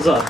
назад.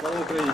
Слава Україні!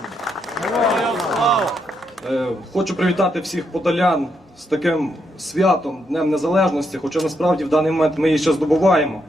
Е, Хочу привітати всіх подолян з таким святом, Днем Незалежності, хоча насправді в даний момент ми її ще здобуваємо.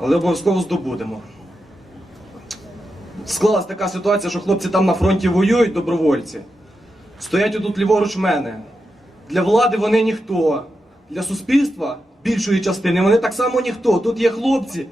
Але обов'язково здобудемо. Склалась така ситуація, що хлопці там на фронті воюють, добровольці. Стоять тут ліворуч мене. Для влади вони ніхто. Для суспільства більшої частини вони так само ніхто. Тут є хлопці,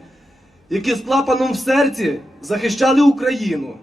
які з клапаном в серці захищали Україну.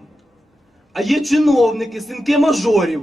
А є чиновники, синки мажорів,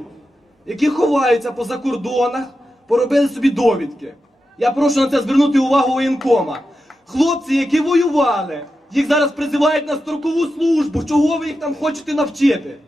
які ховаються по закордонах, поробили собі довідки. Я прошу на це звернути увагу воєнкома. Хлопці, які воювали, їх зараз призивають на строкову службу. Чого ви їх там хочете навчити?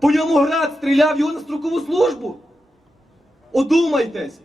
По ньому град стріляв його на строкову службу. Одумайтесь.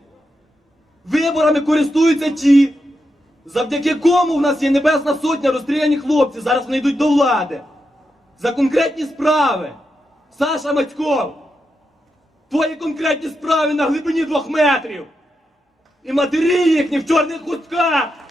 Виборами користуються ті, завдяки кому в нас є Небесна Сотня розстріляні хлопці. Зараз вони йдуть до влади. За конкретні справи. Саша Мацьков. Твої конкретні справи на глибині двох метрів. І матері їхні в чорних хустках.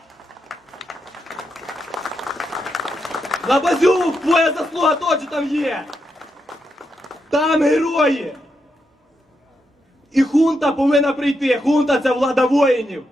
Лабазюк, твоя заслуга точно там є. Там герої. І хунта повинна прийти. Хунта це влада воїнів.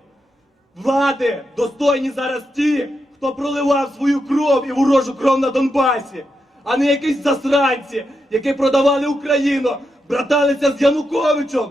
Влади достойні зараз ті, хто проливав свою кров і ворожу кров на Донбасі, а не якісь засранці, які продавали Україну, браталися з Януковичем,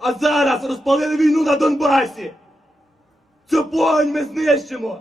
а зараз розпалили війну на Донбасі. Цю погонь ми знищимо.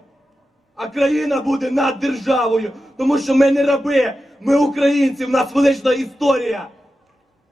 А країна буде над державою, тому що ми не раби, ми українці, в нас велична історія.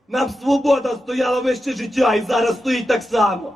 Нам свобода стояла вище життя і зараз стоїть так само.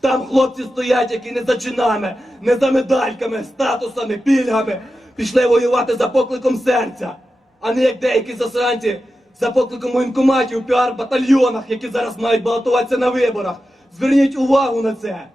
Там хлопці стоять, які не за чинами, не за медальками, статусами, пільгами, пішли воювати за покликом серця, а не як деякі засранці за покликом воєнкоматів піар-батальйонах, які зараз мають балотуватися на виборах. Зверніть увагу на це.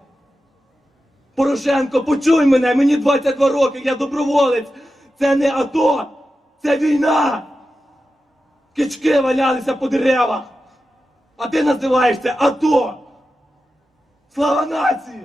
Порошенко, почуй мене, мені 22 роки, я доброволець. Це не АТО, це війна. Кички валялися по деревах. А ти називаєш це АТО. Слава нації!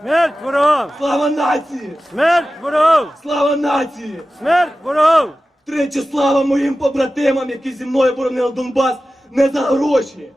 Смерть ворогам! Слава нації! Смерть ворогам! Слава нації! Смерть ворогам! Тричі слава моїм побратимам, які зі мною боронили Донбас не за гроші.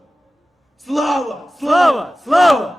Слава! Слава! Слава!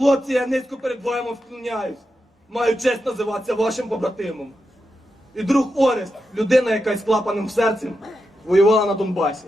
Хлопці, я низько перед вами вклоняюсь. Маю честь називатися вашим побратимом. І друг Орест, людина, яка з клапаним серцем воювала на Донбасі.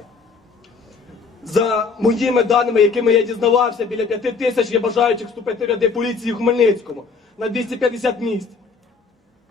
За моїми даними, якими я дізнавався, біля п'яти тисяч є бажаючих вступити в ряди поліції в Хмельницькому на 250 місць.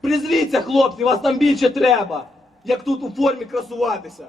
Призвіться, хлопці, вас там більше треба, як тут у формі красуватися.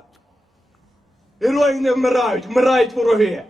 Герої не вмирають, вмирають вороги.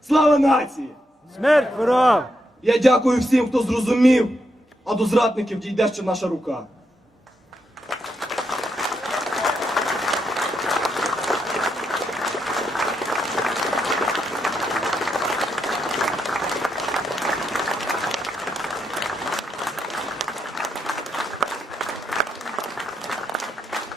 Слава нації! Смерть ворогам! Я дякую всім, хто зрозумів, а до зрадників дійде ще наша рука.